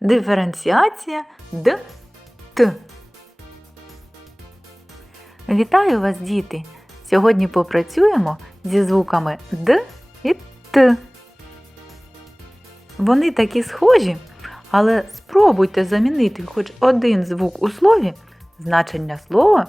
Диференціація Д Т. Вітаю вас, діти! Сьогодні попрацюємо зі звуками Д і Т. Вони такі схожі, але спробуйте замінити хоч один звук у слові, значення слова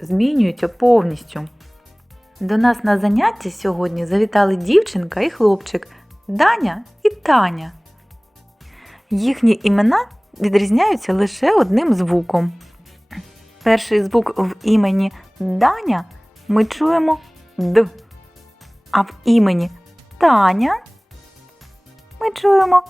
змінюється повністю. До нас на заняття сьогодні завітали дівчинка і хлопчик Даня і Таня. Їхні імена відрізняються лише одним звуком. Перший звук в імені Даня ми чуємо Д, а в імені Таня ми чуємо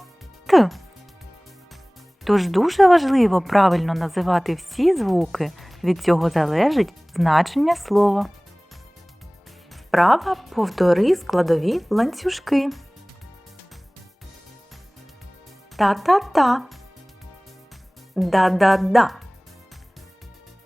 Т. Тож дуже важливо правильно називати всі звуки, від цього залежить значення слова. Вправа повтори складові ланцюжки. Та-та-та. Да-да-да.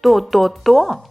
То-то-то.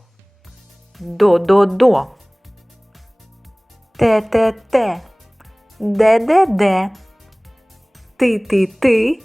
До-до-до. Те-те-те. Де-де-де. Ти-ти-ти.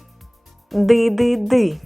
Ди-ди-ди.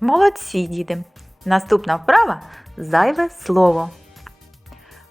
Молодці, діти. Наступна вправа зайве слово.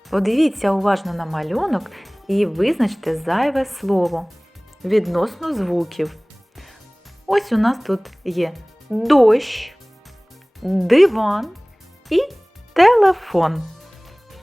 Подивіться уважно на малюнок і визначте зайве слово відносно звуків. Ось у нас тут є дощ, диван і телефон.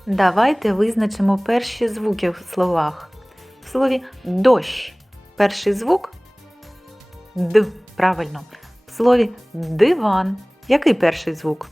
Давайте визначимо перші звуки в словах. В слові дощ. Перший звук Д. Правильно. В слові диван. Який перший звук?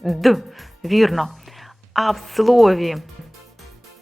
Д. Вірно. А в слові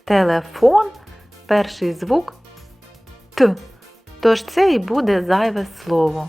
телефон перший звук Т. Тож це і буде зайве слово.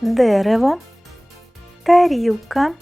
Дерево, тарілка,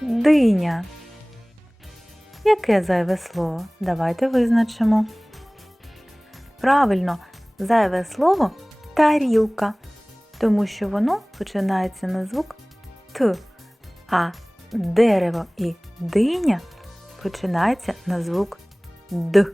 диня. Яке зайве слово? Давайте визначимо. Правильно, зайве слово тарілка, тому що воно починається на звук Т, а дерево і диня починається на звук Д.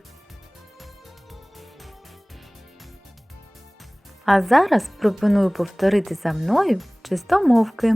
А зараз пропоную повторити за мною чистомовки.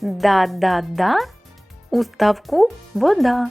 Да-да-да, у ставку вода.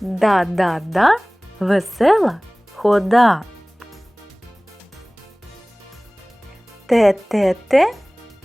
Да-да-да, весела хода. Те-те-те,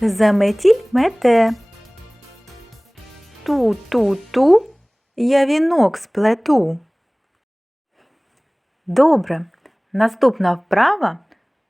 заметіль мете. Ту-ту-ту, я вінок сплету. Добре. Наступна вправа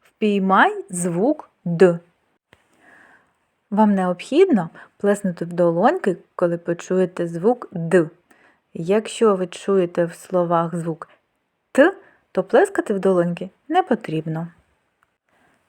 впіймай звук Д. Вам необхідно плеснути в долоньки, коли почуєте звук Д. Якщо ви чуєте в словах звук Т, то плескати в долоньки не потрібно.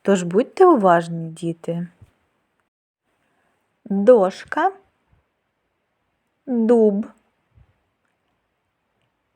Тож будьте уважні, діти. Дошка, дуб,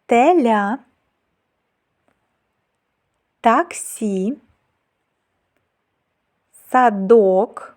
теля, таксі, садок,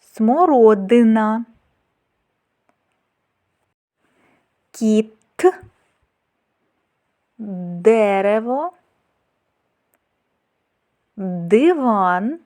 смородина, кіт, дерево, диван,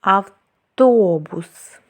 автобус.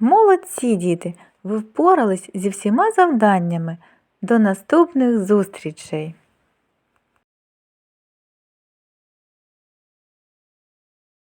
Молодці, діти! Ви впорались зі всіма завданнями. До наступних зустрічей!